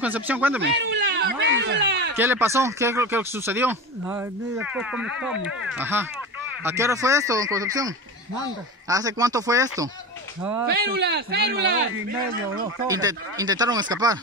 Concepción, cuénteme. ¿Qué le pasó? ¿Qué es lo que sucedió? Mira, pues cómo estamos. Ajá. ¿A qué hora fue esto, don Concepción? Manda. ¿Hace cuánto fue esto? Ah, ¡Férulas! ¡Férulas! hora intentaron escapar.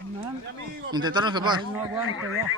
Manda. Intentaron escapar. Ay, no aguanto ya.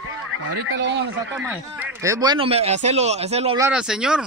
Ahorita lo vamos a sacar, maestro. Es bueno me- hacerlo, hacerlo hablar al señor.